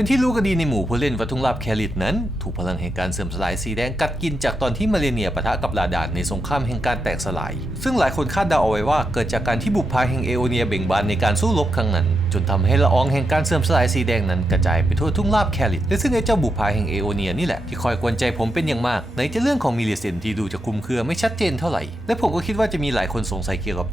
เป็นที่รู้กันดีในหมู่ผู้เล่นวัตถุลับแคลิดนั้น ถูกพลังแห่งการเสื่อมสลายสีแดงกัดกินจากตอนที่มาเลเนียปะทะกับลาดานในสงครามแห่งการแตกสลาย ซึ่งหลายคนคาดเดาเอาไว้ว่าเกิดจากการที่บุพภาแห่งเอโอเนียเบ่งบานในการสู้รบครั้งนั้น จนทำให้ละอองแห่งการเสื่อมสลายสีแดงนั้นกระจายไปทั่วทุ่งราบแคลิดและซึ่งไอ้เจ้าบุพภาแห่งเอโอเนียนี่แหละที่คอยกวนใจผมเป็นอย่างมากในจะเรื่องของมิเลเซนที่ดูจะคุมเครือไม่ชัดเจนเท่าไหร่ และผมก็คิดว่าจะมีหลายคนสงสัยเกี่ยวกับ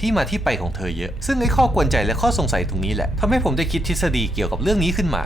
ที่มาที่ไปของเธอเยอะ ซึ่งไอ้ข้อกวนใจและข้อสงสัยตรงนี้แหละทำให้ผมได้คิดทฤษฎีเกี่ยวกับเรื่องนี้ขึ้นมา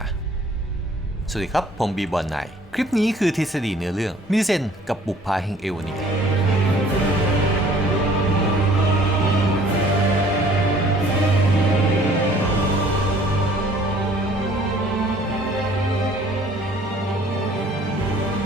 สวัสดีครับ ผมบีบอลไนคลิปนี้คือทฤษฎีเนื้อเรื่องมิเซนกับบุพภาแห่งเอโอเนีย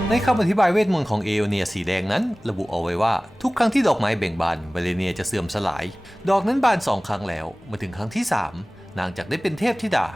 ในคำอธิบายเวทมนต์ของเอโอเนียสีแดงนั้น ระบุเอาไว้ว่าทุกครั้งที่ดอกไม้เบ่งบานเบเลเนียจะเสื่อมสลาย ดอกนั้นบานสองครั้งแล้ว มาถึงครั้งที่ 3 นางจากได้เป็นเทพธิดา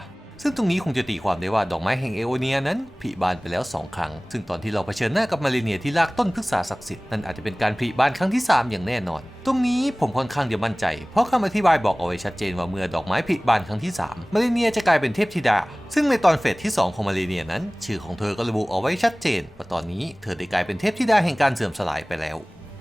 ซึ่งตรงนี้คงจะตีความได้ว่าดอกไม้แห่งเอโอเนียนั้นผลิบานไปแล้ว 2 ครั้ง ซึ่งตอนที่เราเผชิญหน้ากับมาเลเนียที่ลากต้นพฤกษาศักดิ์สิทธิ์นั่นอาจจะเป็นการผลิบานครั้งที่ 3 อย่างแน่นอน ตรงนี้ผมค่อนข้างจะมั่นใจ เพราะคำอธิบายบอกเอาไว้ชัดเจนว่าเมื่อดอกไม้ผลิบานครั้งที่ 3 มาเลเนียจะกลายเป็นเทพธิดา ซึ่งในตอนเฟสที่ 2 ของมาเลเนียนั้น ชื่อของเธอก็ระบุเอาไว้ชัดเจนว่าตอนนี้เธอได้กลายเป็นเทพธิดาแห่งการเสื่อมสลายไปแล้ว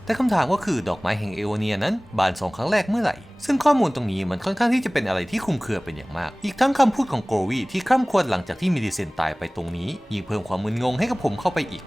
แต่คำถามก็คือดอกไม้แห่งเอโอเนียนั้นบานสองครั้งแรกเมื่อไหร่ ซึ่งข้อมูลตรงนี้มันค่อนข้างที่จะเป็นอะไรที่คุมเครือเป็นอย่างมาก อีกทั้งคำพูดของโกรวีที่คร่ำควรหลังจากที่มิดิเซนตายไปตรงนี้ยิ่งเพิ่มความมึนงงให้กับผมเข้าไปอีก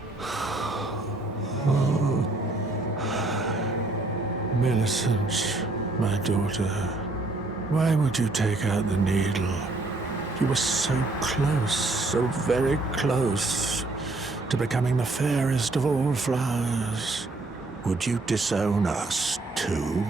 Millicent, my daughter, why would you take out the needle? You were so close, so very close to becoming the fairest of all flowers. Would you disown us too,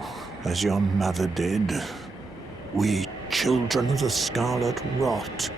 as your mother did? We, children of the scarlet rot.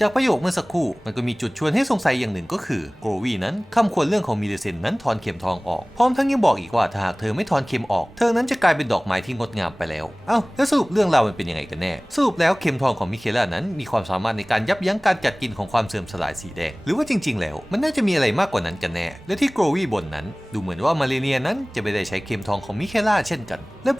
จากประโยคเมื่อสักครู่มันก็มีจุดชวนให้สงสัยอย่างหนึ่งก็คือโกรวีนั้นคำควรเรื่องของมิลิเซนนั้นถอนเข็มทองออก พร้อมทั้งยังบอกอีกว่าถ้าหากเธอไม่ถอนเข็มออก เธอนั้นจะกลายเป็นดอกไม้ที่งดงามไปแล้ว เอ้าแล้วสรุปเรื่องราวมันเป็นยังไงกันแน่ สรุปแล้วเข็มทองของมิเคล่านั้นมีความสามารถในการยับยั้งการกัดกินของความเสื่อมสลายสีแดง หรือว่าจริง ๆ แล้ว มันน่าจะมีอะไรมากกว่านั้นกันแน่ และที่โกรวีบ่นนั้น ดูเหมือนว่ามาเลเนียนั้นจะไม่ได้ใช้เข็มทองของมิเคล่าเช่นกัน และ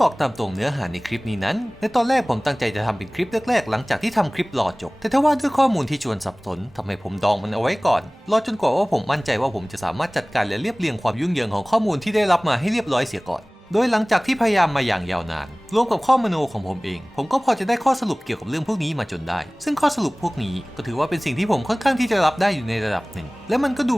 บอกตามตรงเนื้อหาในคลิปนี้นั้น ในตอนแรกผมตั้งใจจะทำเป็นคลิปแรกๆหลังจากที่ทำคลิปรอจบ แต่ถ้าว่าด้วยข้อมูลที่ชวนสับสนทำให้ผมดองมันเอาไว้ก่อน รอจนกว่าว่าผมมั่นใจว่าผมจะสามารถจัดการและเรียบเรียงความยุ่งเหยิงของข้อมูลที่ได้รับมาให้เรียบร้อยเสียก่อน โดยหลังจากที่พยายามมาอย่างยาวนาน รวมกับข้อมโนของผมเอง ผมก็พอจะได้ข้อสรุปเกี่ยวกับเรื่องพวกนี้มาจนได้ ซึ่งข้อสรุปพวกนี้ก็ถือว่าเป็นสิ่งที่ผมค่อนข้างที่จะรับได้อยู่ในระดับหนึ่ง และมันก็ดู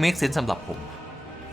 เมคเซนสำหรับผม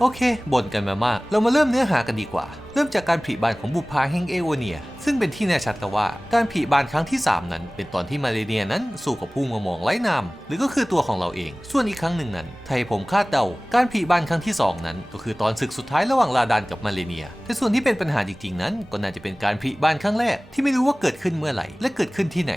โอเคบ่นกันมามาก เรามาเริ่มเนื้อหากันดีกว่า เริ่มจากการผลิบานของบุพภาแห่งเอโอเนีย ซึ่งเป็นที่แน่ชัดแล้วว่า การผลิบานครั้งที่ 3 นั้น เป็นตอนที่มาเลเนียนั้นสู้กับผู้มามองไร้นาม หรือก็คือตัวของเราเอง ส่วนอีกครั้งหนึ่งนั้น ไทยผมคาดเดา การผลิบานครั้งที่ 2 นั้น ก็คือตอนศึกสุดท้ายระหว่างลาดานกับมาเลเนีย แต่ส่วนที่เป็นปัญหาจริงๆนั้น ก็น่าจะเป็นการผลิบานครั้งแรกที่ไม่รู้ว่าเกิดขึ้นเมื่อไหร่และเกิดขึ้นที่ไหน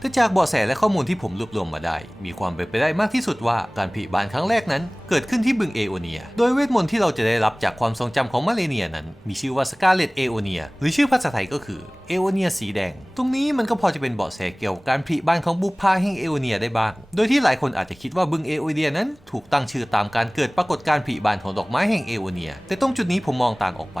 แต่จากเบาะแสและข้อมูลที่ผมรวบรวมมาได้ มีความเป็นไปได้มากที่สุดว่าการผลิบานครั้งแรกนั้น เกิดขึ้นที่บึงเอโอเนีย โดยเวทมนต์ที่เราจะได้รับจากความทรงจำของมาเลเนียนั้น มีชื่อว่าสกาเลตเอโอเนียหรือชื่อภาษาไทยก็คือเอโอเนียสีแดง ตรงนี้มันก็พอจะเป็นเบาะแสเกี่ยวกับการผลิบานของบุพภาแห่งเอโอเนียได้บ้าง โดยที่หลายคนอาจจะคิดว่าบึงเอโอเนียนั้นถูกตั้งชื่อตามการเกิดปรากฏการผลิบานของดอกไม้แห่งเอโอเนีย แต่ตรงจุดนี้ผมมองต่างออกไป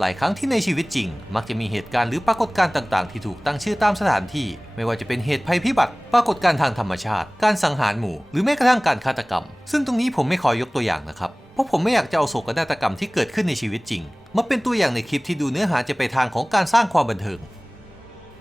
หลายครั้งที่ในชีวิตจริง มักจะมีเหตุการณ์หรือปรากฏการณ์ต่าง ๆ ที่ถูกตั้งชื่อตามสถานที่ ไม่ว่าจะเป็นเหตุภัยพิบัติ ปรากฏการทางธรรมชาติ การสังหารหมู่ หรือแม้กระทั่งการฆาตกรรม ซึ่งตรงนี้ผมไม่ขอยกตัวอย่างนะครับ เพราะผมไม่อยากจะเอาโศกนาฏกรรมที่เกิดขึ้นในชีวิตจริง มาเป็นตัวอย่างในคลิปที่ดูเนื้อหาจะไปทางของการสร้างความบันเทิง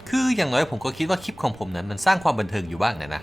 คืออย่างน้อยผมก็คิดว่าคลิปของผมนั้นมันสร้างความบันเทิงอยู่บ้างนะนะ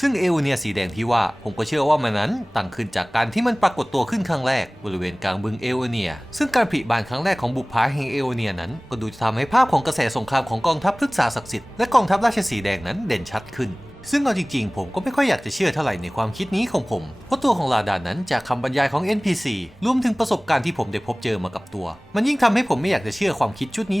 ซึ่งเอลเนียสีแดงที่ว่าผมก็เชื่อว่ามันนั้นตั้งขึ้นจากการที่มันปรากฏตัวขึ้นครั้งแรกบริเวณกลางบึงเอลเนีย ซึ่งการผลิบานครั้งแรกของบุพภาแห่งเอลเนียนั้น ก็ดูจะทำให้ภาพของกระแสสงครามของกองทัพพฤกษาศักดิ์สิทธิ์และกองทัพราชสีแดงนั้นเด่นชัดขึ้น ซึ่งเอาจริงๆ ผมก็ไม่ค่อยอยากจะเชื่อเท่าไหร่ในความคิดนี้ของผม เพราะตัวของลาดานนั้นจากคำบรรยายของ NPC รวมถึงประสบการณ์ที่ผมได้พบเจอมากับตัว มันยิ่งทำให้ผมไม่อยากจะเชื่อความคิดชุดนี้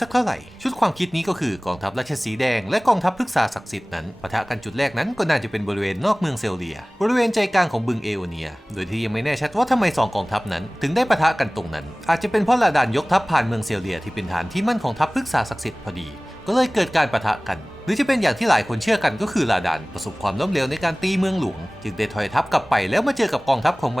สักเท่าไหร่ ชุดความคิดนี้ก็คือกองทัพราชสีแดงและกองทัพพฤกษาศักดิ์สิทธิ์นั้นปะทะกันจุดแรกนั้นก็น่าจะเป็นบริเวณนอกเมืองเซลเลีย บริเวณใจกลางของบึงเอโอเนีย โดยที่ยังไม่แน่ชัดว่าทำไมสองกองทัพนั้น ถึงได้ปะทะกันตรงนั้น อาจจะเป็นเพราะลาดานยกทัพผ่านเมืองเซลเลียที่เป็นฐานที่มั่นของทัพพฤกษาศักดิ์สิทธิ์พอดี ก็เลยเกิดการประทะกัน หรือจะเป็นอย่างที่หลายคนเชื่อกันก็คือลาดานประสบความล้มเหลวในการตีเมืองหลวง จึงได้ถอยทัพกลับไปแล้วมาเจอกับกองทัพของม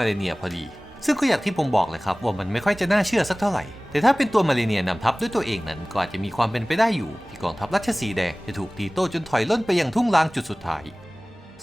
าเลเนียพอดี ซึ่งก็อย่างที่ผมบอกเลยครับว่ามันไม่ค่อยจะน่าเชื่อสักเท่าไหร่ แต่ถ้าเป็นตัวมาเลเนียนำทัพด้วยตัวเองนั้นก็อาจจะมีความเป็นไปได้อยู่ ที่กองทัพรัชสีแดงจะถูกตีโต้จนถอยล่นไปยังทุ่งลางจุดสุดท้าย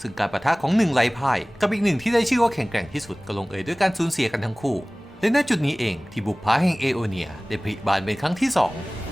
ซึ่งการประทะของหนึ่งไร้พ่ายกับอีกหนึ่งที่ได้ชื่อว่าแข่งแกร่งที่สุดก็ลงเอยด้วยการสูญเสียกันทั้งคู่และณจุดนี้เองที่บุกพาแห่งเอโอเนียได้พลิบานเป็นครั้งที่ 2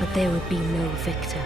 but there would be no victor.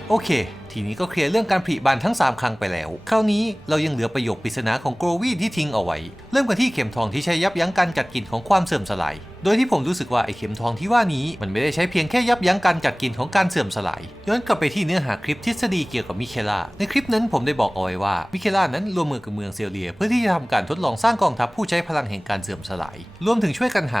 Okay, ทีนี้ก็เคลียร์เรื่องการผลิบานทั้ง 3 ครั้งไปแล้ว คราวนี้เรายังเหลือประโยคปริศนาของโกรวีที่ทิ้งเอาไว้ เริ่มกันที่เข็มทองที่ใช้ยับยั้งการกัดกินของความเสื่อมสลาย โดยที่ผมรู้สึกว่าไอเข็มทองที่ว่านี้มันไม่ได้ใช้เพียงแค่ยับยั้งการกัดกินของการเสื่อมสลาย ย้อนกลับไปที่เนื้อหาคลิปทฤษฎีเกี่ยวกับมิเคล่า ในคลิปนั้นผมได้บอกเอาไว้ว่า มิเคล่านั้นรวมมือกับเมืองเซเลีย เพื่อที่จะทำการทดลองสร้างกองทัพผู้ใช้พลังแห่งการเสื่อมสลาย รวมถึงช่วยกันหา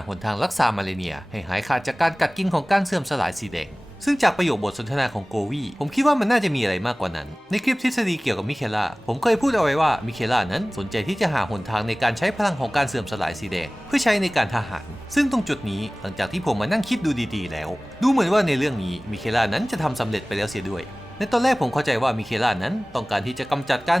หนทางรักษามาเลเนีย ให้หายขาดจากการกัดกินของการเสื่อมสลายสีแดง ซึ่งจากประโยคบทสนทนาของโกวีผมคิดว่ามันน่าจะมีอะไรมากกว่านั้น ในคลิปทฤษฎีเกี่ยวกับมิเคล่าผมเคยพูดเอาไว้ว่ามิเคล่านั้นสนใจที่จะหาหนทางในการใช้พลังของการเสื่อมสลายสีแดงเพื่อใช้ในการทหาร ซึ่งตรงจุดนี้หลังจากที่ผมมานั่งคิดดูดีๆ แล้ว ดูเหมือนว่าในเรื่องนี้มิเคล่านั้นจะทำสำเร็จไปแล้วเสียด้วยในตอนแรกผมเข้าใจว่ามิเคล่านั้นต้องการที่จะกำจัดการ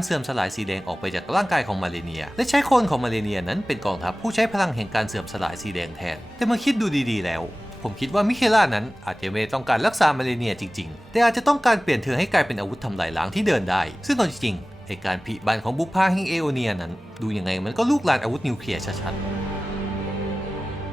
เสื่อมสลายสีแดงออกไปจากร่างกายของมาเลเนีย และใช้คนของมาเลเนียนั้นเป็นกองทัพผู้ใช้พลังแห่งการเสื่อมสลายสีแดงแทน แต่เมื่อคิดดูดีๆแล้ว ผมคิดว่ามิเคล่านั้นอาจจะไม่ต้องการรักษามาเลเนียจริงๆ แต่อาจจะต้องการเปลี่ยนเธอให้กลายเป็นอาวุธทำลายล้างที่เดินได้ ซึ่งตอนจริงไอการผลิบันของบุพพาแห่งเอโอเนียนั้น ดูยังไงมันก็ลูกหลานอาวุธนิวเคลียร์ชัดๆ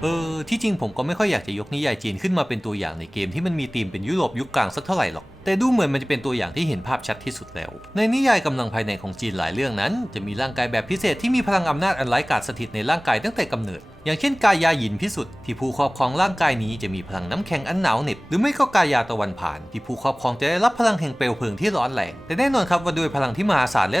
เออ ที่จริงผมก็ไม่ค่อยอยากจะยกนิยายจีนขึ้นมาเป็นตัวอย่างในเกมที่มันมีธีมเป็นยุโรปยุคกลางสักเท่าไหร่หรอก แต่ดูเหมือนมันจะเป็นตัวอย่างที่เห็นภาพชัดที่สุดแล้ว ในนิยายกำลังภายในของจีนหลายเรื่องนั้น จะมีร่างกายแบบพิเศษที่มีพลังอำนาจอันไร้กาจสถิตในร่างกายตั้งแต่กำเนิด อย่างเช่นกายาหยินพิสุทธิ์ที่ผู้ครอบครองร่างกายนี้จะมีพลังน้ำแข็งอันหนาวเหน็บหรือไม่ก็กายาตะวันผ่าน ที่ผู้ครอบครองจะได้รับพลังแห่งเปลวเพลิงที่ร้อนแรงแต่แน่นอนครับว่าด้วยพลังที่มหาศาลและ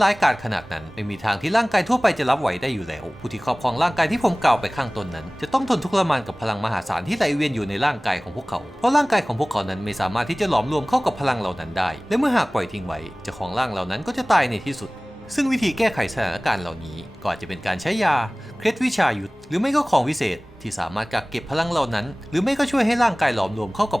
ร้ายกาจขนาดนั้น ไม่มีทางที่ร่างกายทั่วไปจะรับไหวได้อยู่แล้ว ผู้ที่ครอบครองร่างกายที่ผมกล่าวไปข้างต้นนั้น จะต้องทนทุกข์ทรมานกับพลังมหาศาลที่ไหลเวียนอยู่ในร่างกายของพวกเขาเพราะร่างกายของพวกเขานั้นไม่สามารถที่จะหลอมรวมเข้ากับพลังเหล่านั้นได้ และเมื่อหากปล่อยทิ้งไว้เจ้าของร่างเหล่านั้นก็จะตายในที่สุด ซึ่งวิธีแก้ไขสถานการณ์เหล่านี้ก็อาจจะเป็นการใช้ยา เคล็ดวิชายุทธหรือไม่ก็ของวิเศษที่สามารถกักเก็บพลังเหล่านั้น หรือไม่ก็ช่วยให้ร่างกายหลอมรวมเข้ากับ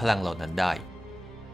พลังเหล่านั้นได้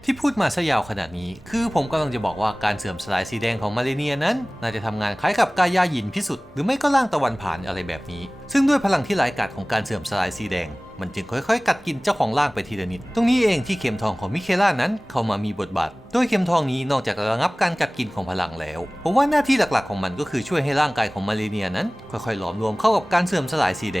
ที่พูดมาซะยาวขนาดนี้ คือผมกำลังจะบอกว่าการเสื่อมสลายสีแดงของมาเลเนียนั้น น่าจะทำงานคล้ายกับกายาหยินพิสุทธิ์หรือไม่ก็ร่างตะวันผ่านอะไรแบบนี้ ซึ่งด้วยพลังที่ร้ายกาจของการเสื่อมสลายสีแดง มันจึงค่อยๆ กัดกินเจ้าของร่างไปทีละนิด ตรงนี้เองที่เข็มทองของมิเคล่านั้นเข้ามามีบทบาทโดยเข็มทองนี้นอกจากระงับการกัดกินของพลังแล้วผมว่าหน้าที่หลักๆของมันก็คือช่วยให้ร่างกายของมาเลเนียนั้น ค่อยๆ หลอมรวมเข้ากับการเสื่อมสลายสีแด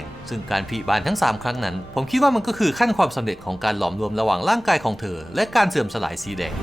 ง ซึ่งการผลิบานทั้ง 3 ครั้งนั้น ผมคิดว่ามันก็คือขั้นความสำเร็จของการหลอมรวมระหว่างร่างกายของเธอ และการเสื่อมสลายสีแดง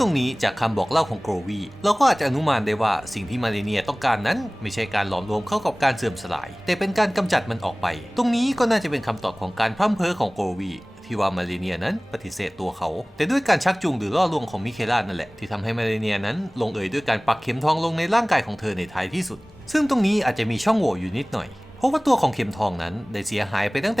ตรงนี้จากคำบอกเล่าของโกรวีเราก็อาจจะอนุมานได้ว่าสิ่งที่มาเลเนียต้องการนั้นไม่ใช่การหลอมรวมเข้ากับการเสื่อมสลาย แต่เป็นการกำจัดมันออกไป ตรงนี้ก็น่าจะเป็นคำตอบของการพร่ำเพ้อของโกรวีที่ว่ามาเลเนียนั้นปฏิเสธตัวเขา แต่ด้วยการชักจูงหรือล่อลวงของมิเคล่านั่นแหละที่ทำให้มาเลเนียนั้นลงเอยด้วยการปักเข็มทองลงในร่างกายของเธอในท้ายที่สุด ซึ่งตรงนี้อาจจะมีช่องโหว่อยู่นิดหน่อย เพราะว่าตัวของเข็มทองนั้นได้เสียหายไปตั้งแ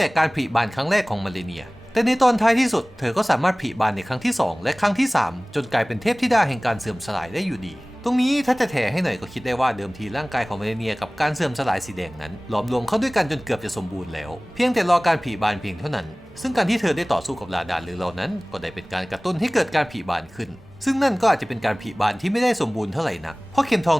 ต่การผลิบานครั้งแรกของมาเลเนีย แต่ในตอนท้ายที่สุดเธอก็สามารถผลิบานในครั้งที่ 2 และครั้งที่ 3 จนกลายเป็นเทพธิดาแห่งการเสื่อมสลายได้อยู่ดี ตรงนี้ถ้าจะแถให้หน่อยก็คิดได้ว่าเดิมทีร่างกายของมเลเนียกับการเสื่อมสลายสีแดงนั้นหลอมรวมเข้าด้วยกันจนเกือบจะสมบูรณ์แล้ว เพียงแต่รอการผลิบานเพียงเท่านั้น ซึ่งการที่เธอได้ต่อสู้กับลาดานหรือเหล่านั้น ก็ได้เป็นการกระตุ้นให้เกิดการผลิบานขึ้นซึ่งนั่นก็อาจจะเป็นการผลิบานที่ไม่ได้สมบูรณ์เท่าไหร่นัก เพราะเข็มทอง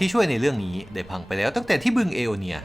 ที่ช่วยในเรื่องนี้ได้พังไปแล้วตั้งแต่ที่บึงเอโอเนีย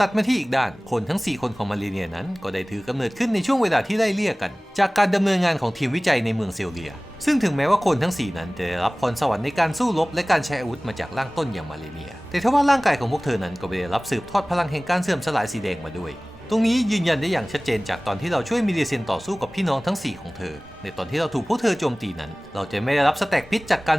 ตัดมาที่อีกด้าน คนทั้ง 4 คนของมาเลเนียนั้น ก็ได้ถือกำเนิดขึ้นในช่วงเวลาที่ไล่เลี่ยกัน จากการดำเนินงานของทีมวิจัยในเมืองเซลเลีย ซึ่งถึงแม้ว่าคนทั้ง 4 นั้นจะได้รับพรสวรรค์ในการสู้รบและการใช้อาวุธมาจากร่างต้นอย่างมาเลเนีย แต่ทว่าร่างกายของพวกเธอนั้นก็ไม่ได้รับสืบทอดพลังแห่งการเสื่อมสลายสีแดงมาด้วย ตรงนี้ยืนยันได้อย่างชัดเจนจากตอนที่เราช่วยมิเดเซนต่อสู้กับพี่น้องทั้ง 4 ของเธอ ในตอนที่เราถูกพวกเธอโจมตีนั้น เราจะไม่ได้รับสแต็กพิษจากการ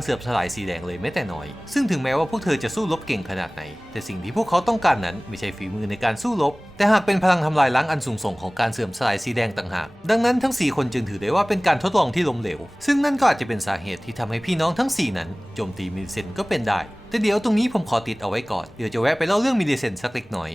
เสื่อมสลายสีแดงเลยแม้แต่น้อย ซึ่งถึงแม้ว่าพวกเธอจะสู้รบเก่งขนาดไหน แต่สิ่งที่พวกเขาต้องการนั้นไม่ใช่ฝีมือในการสู้รบ แต่หากเป็นพลังทำลายล้างอันสูงส่งของการเสื่อมสลายสีแดงต่างหาก ดังนั้นทั้ง 4 คนจึงถือได้ว่าเป็นการทดลองที่ล้มเหลว ซึ่งนั่นก็อาจจะเป็นสาเหตุที่ทำให้พี่น้องทั้ง 4 นั้นโจมตีมิเดเซนก็เป็นได้แต่เดี๋ยวตรงนี้ผมขอติดเอาไว้ก่อน เดี๋ยวจะแวะไปเล่าเรื่องมิเดเซนสักเล็กน้อย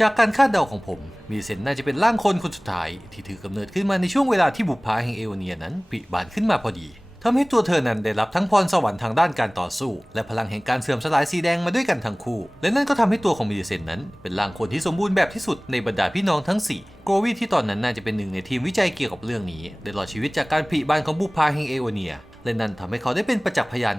จากการคาดเดาของผมมิลิเซนน่าจะเป็นร่างคนคนสุดท้าย ที่ถือกำเนิดขึ้นมาในช่วงเวลาที่บุปผาแห่งเอโอเนียนั้นปริบานขึ้นมาพอดีทำให้ตัวเธอนั้นได้รับทั้งพรสวรรค์ทางด้านการต่อสู้ และพลังแห่งการเสื่อมสลายสีแดงมาด้วยกันทั้งคู่ และนั่นก็ทำให้ตัวของมิลิเซนนั้น เป็นร่างคนที่สมบูรณ์แบบที่สุดในบรรดาพี่น้องทั้งสี่โกวีที่ตอนนั้นน่าจะเป็นหนึ่งในทีมวิจัยเกี่ยวกับเรื่องนี้ ได้รอดชีวิตจากการผลิบานของบุปผาแห่งเอโอเนีย และนั่นทำให้เขาได้เป็นประจักษ์พยาน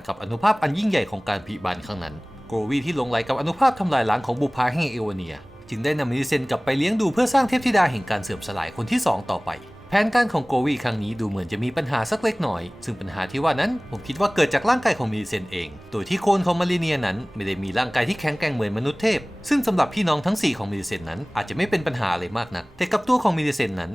กับอนุภาพอันยิ่งใหญ่ของการผลิบานครั้งนั้น โกวีที่ลงไหลกับอนุภาพทำลายล้างของบุปผาแห่งเอโอเนีย จึงได้นำมิลิเซนกลับไปเลี้ยงดูเพื่อสร้างเทพธิดาแห่งการเสื่อมสลายคนที่ 2 ต่อไป แผนการของโกวีครั้งนี้ดูเหมือนจะมีปัญหาสักเล็กน้อย ซึ่งปัญหาที่ว่านั้นผมคิดว่าเกิดจากร่างกายของมิลิเซนเอง โดยที่โคนของมาริเนียนั้นไม่ได้มีร่างกายที่แข็งแกร่งเหมือนมนุษย์เทพ ซึ่งสำหรับพี่น้องทั้ง 4 ของมิลิเซนนั้นอาจจะไม่เป็นปัญหาอะไรมากนัก แต่กับตัวของมิลิเซนนั้น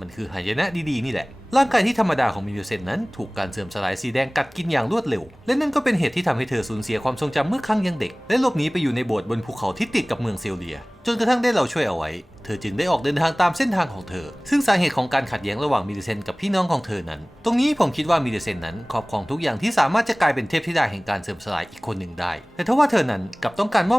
มันคือหายนะดีๆนี่แหละ ร่างกายที่ธรรมดาของมิลิเซนนั้นถูกการเสื่อมสลายสีแดงกัดกินอย่างรวดเร็ว และนั่นก็เป็นเหตุที่ทำให้เธอสูญเสียความทรงจำเมื่อครั้งยังเด็ก และหลบหนีไปอยู่ในโบสถ์บนภูเขาที่ติดกับเมืองเซลเลีย จนกระทั่งได้เราช่วยเอาไว้เธอจึงได้ออกเดินทางตามเส้นทางของเธอ ซึ่งสาเหตุของการขัดแย้งระหว่างมิลิเซนกับพี่น้องของเธอนั้น ตรงนี้ผมคิดว่ามิลิเซนนั้นครอบครองทุกอย่างที่สามารถจะกลายเป็นเทพธิดาแห่งการเสื่อมสลายอีกคนหนึ่งได้ แต่ทว่าเธอนั้นกลับต้องการมอ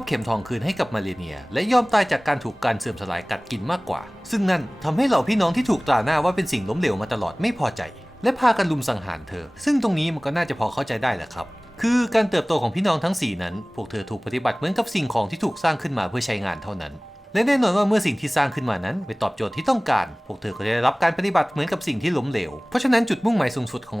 บเข็มทองคืนให้กับมาเลเนีย และยอมตายจากการถูกการเสื่อมสลายกัดกินมากกว่า ซึ่งนั่นทำให้เหล่าพี่น้องที่ถูกตราหน้าว่าเป็นสิ่งล้มเหลวมาตลอดไม่พอใจ และพากันลุมสังหารเธอ ซึ่งตรงนี้มันก็น่าจะพอเข้าใจได้แหละครับคือการเติบโตของพี่น้องทั้ง 4 นั้น พวกเธอถูกปฏิบัติเหมือนกับสิ่งของที่ถูกสร้างขึ้นมาเพื่อใช้งานเท่านั้น และแน่นอนว่าเมื่อสิ่งที่สร้างขึ้นมานั้นไปตอบโจทย์ที่ต้องการ พวกเธอก็จะได้รับการปฏิบัติเหมือนกับสิ่งที่ล้มเหลว เพราะฉะนั้นจุดมุ่งหมายสูงสุดของ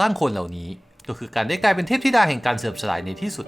ร่างคนเหล่านี้ ก็คือการได้กลายเป็นเทพธิดาแห่งการเสื่อมสลายในที่สุด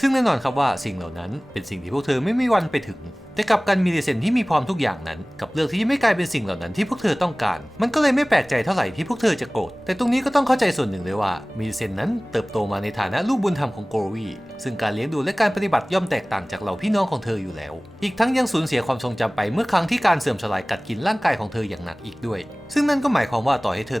ซึ่งแน่นอนครับว่าสิ่งเหล่านั้นเป็นสิ่งที่พวกเธอไม่มีวันไปถึง แต่กับกันมีลิเซนที่มีพร้อมทุกอย่างนั้น กับเลือกที่ไม่กลายเป็นสิ่งเหล่านั้นที่พวกเธอต้องการ มันก็เลยไม่แปลกใจเท่าไหร่ที่พวกเธอจะโกรธ แต่ตรงนี้ก็ต้องเข้าใจส่วนหนึ่งเลยว่ามีลิเซนนั้นเติบโตมาในฐานะลูกบุญธรรมของโกรวีซึ่งการเลี้ยงดูและการปฏิบัติย่อมแตกต่างจากเหล่าพี่น้องของเธออยู่แล้ว อีกทั้งยังสูญเสียความทรงจำไปเมื่อครั้งที่การเสื่อมสลายกัดกินร่างกายของเธออย่างหนักอีกด้วย ซึ่งนั่นก็หมายความว่าต่อให้เธอ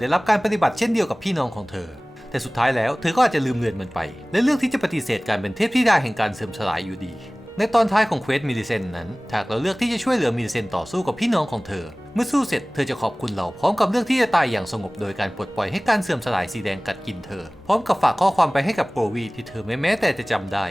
ได้รับการปฏิบัติเช่นเดียวกับพี่น้องของเธอ แต่สุดท้ายแล้วเธอก็อาจจะลืมเลือนมันไป และเลือกที่จะปฏิเสธการเป็นเทพธิดาแห่งการเสื่อมสลายอยู่ดี ในตอนท้ายของเควสมิลิเซนนั้นหากเราเลือกที่จะช่วยเหลือมิลิเซนต่อสู้กับพี่น้องของเธอ เมื่อสู้เสร็จเธอจะขอบคุณเราพร้อมกับเลือกที่จะตายอย่างสงบโดยการปลดปล่อยให้การเสื่อมสลายสีแดงกัดกินเธอ พร้อมกับฝากข้อความไปให้กับโกวีที่เธอไม่แม้แต่จะจำได้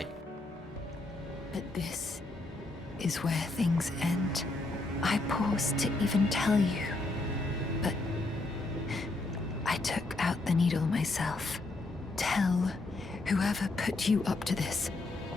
But this is where things end. I pause to even tell you, I took out the needle myself. Tell whoever put you up to this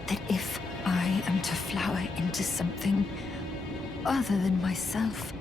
that if I am to flower into something other than myself,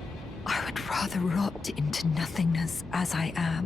I would rather rot into nothingness as I am.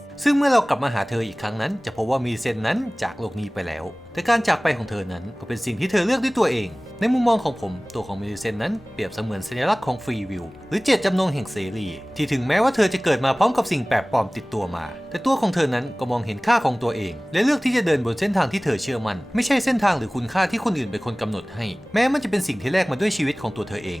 ซึ่งเมื่อเรากลับมาหาเธออีกครั้งนั้น จะพบว่ามีเซนนั้นจากโลกนี้ไปแล้ว แต่การจากไปของเธอนั้นก็เป็นสิ่งที่เธอเลือกด้วยตัวเอง ในมุมมองของผมตัวของมิลิเซนนั้นเปรียบเสมือนสัญลักษณ์ของฟรีวิวหรือเจตจำนงแห่งเสรี ที่ถึงแม้ว่าเธอจะเกิดมาพร้อมกับสิ่งแปลกปลอมติดตัวมา แต่ตัวของเธอนั้นก็มองเห็นค่าของตัวเอง และเลือกที่จะเดินบนเส้นทางที่เธอเชื่อมัน่นไม่ใช่เส้นทางหรือคุณค่าที่คนอื่นเป็นคนกำหนดให้ แม้มันจะเป็นสิ่งที่แลกมาด้วยชีวิตของตัวเธอเอง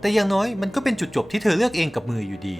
แต่อย่างน้อยมันก็เป็นจุดจบที่เธอเลือกเองกับมืออยู่ดี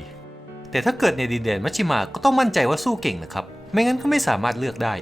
แต่ถ้าเกิดในดินแดนมัชชิมาก็ต้องมั่นใจว่าสู้เก่งนะครับไม่งั้นก็ไม่สามารถเลือกได้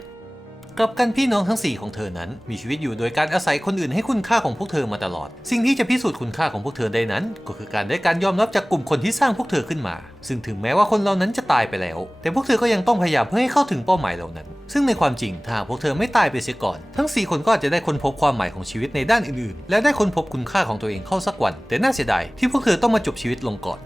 กลับกันพี่น้องทั้ง 4 ของเธอนั้น มีชีวิตอยู่โดยการอาศัยคนอื่นให้คุณค่าของพวกเธอมาตลอด สิ่งที่จะพิสูจน์คุณค่าของพวกเธอได้นั้น ก็คือการได้การยอมรับจากกลุ่มคนที่สร้างพวกเธอขึ้นมา ซึ่งถึงแม้ว่าคนเหล่านั้นจะตายไปแล้ว แต่พวกเธอก็ยังต้องพยายามเพื่อให้เข้าถึงเป้าหมายเหล่านั้น ซึ่งในความจริงถ้าพวกเธอไม่ตายไปเสียก่อน ทั้ง 4 คนก็อาจจะได้ค้นพบความหมายของชีวิตในด้านอื่นๆ และได้ค้นพบคุณค่าของตัวเองเข้าสักวัน แต่น่าเสียดายที่พวกเธอต้องมาจบชีวิตลงก่อน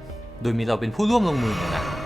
โดยมีเราเป็นผู้ร่วมลงมือนะ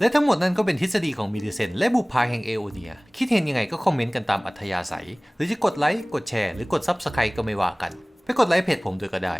และทั้งหมดนั้นก็เป็นทฤษฎีของมิลิเซนและบุพาแห่งเอโอเนีย คิดเห็นยังไงก็คอมเมนต์กันตามอัธยาศัย หรือจะกดไลค์กดแชร์หรือกดซับสไครต์ก็ไม่ว่ากัน ไปกดไลค์เพจผมด้วยก็ได้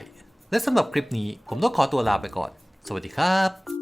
และสำหรับคลิปนี้ผมต้องขอตัวลาไปก่อน สวัสดีครับ